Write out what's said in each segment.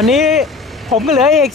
อนนี้ผมก็เหลืออีก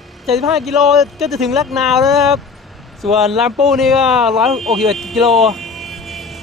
475 กิโลก็จะถึงลักนาวแล้วนะครับ ส่วนลามปูนี่ก็161กิโล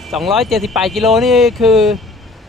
278 กิโลนี่คือ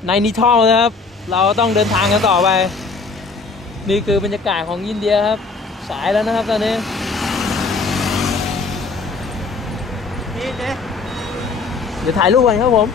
ในนิทอลนะครับ เราต้องเดินทางกันต่อไป นี่คือบรรยากาศของอินเดียครับ สายแล้วนะครับตอนนี้เดี๋ยวถ่ายรูปกันครับผม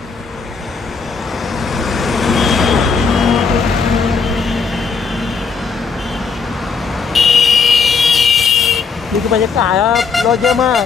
คือบรรยากาศครับรถเยอะมาก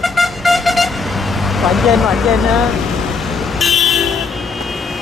หวานเย็นหวานเย็นนะ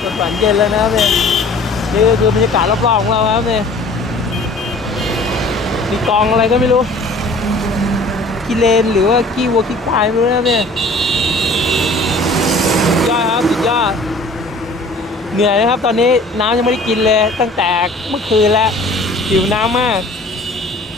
รถหวานเย็นเลยนะครับเนี่ยนี่ก็คือบรรยากาศรอบๆของเราครับเนี่ยมีกองอะไรก็ไม่รู้กีเลนหรือว่ากี้วัวกี้ควายไม่รู้นะเนี่ยสุดยอดครับสุดยอดเหนื่อยนะครับ ตอนนี้น้ำยังไม่ได้กินเลย ตั้งแต่เมื่อคืนแล้วหิวน้ำมาก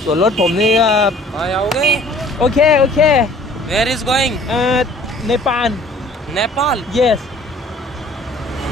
ส่วนรถผมนี่ก็ Are you okay? โอเคโอเค Where is going? เอ่อในปาน Nepal. yes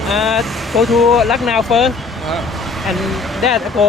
เอ่อ go to Lucknow first Uh, and that go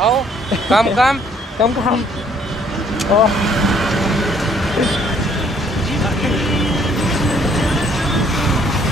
how? Come, come. คำคำโอ้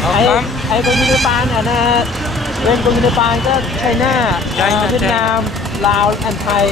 How ไอ้ come? ไอ้คนอยู่ในปานอะนะเป็นคนอยู่ในปานก็ไชน่า China เวียดนามลาวแอนไทย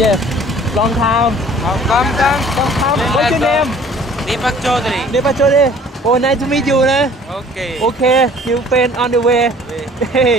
yes long time How come, come? long time what's your name Deepak Chaudhary. เดปาโชเดโอ้ nice to meet you นะ Okay. โอเค you friend on the way เฮ้ย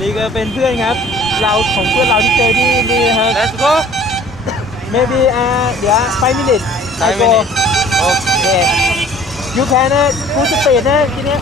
นี่ก็เป็นเพื่อนครับ เราของเพื่อนเราที่เจอที่นี่ครับ Let's go. maybe อ่าเดี๋ยว five minutes I Five go minutes. Okay. yeah you can นะ good speed นะทีเนี้ย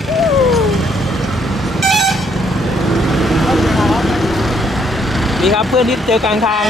นี่ครับเพื่อนที่เจอกลางทาง